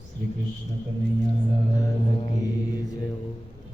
શ્રી કૃષ્ણ કનૈયાલાલ કી જય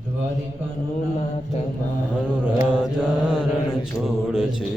દ્વારિકાનો નાથ મારો રાજા રણ છોડ છે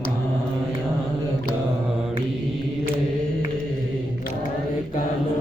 માયા લગાડી રે દ્વારકાનો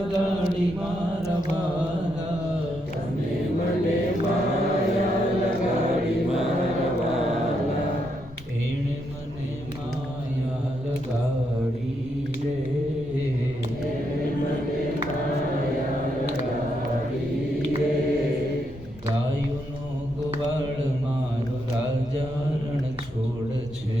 છોડ છે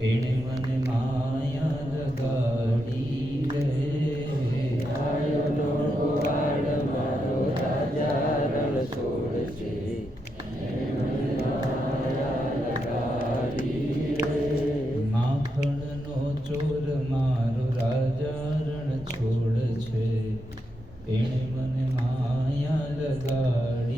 એણે મને માયા લગાડી চলেছে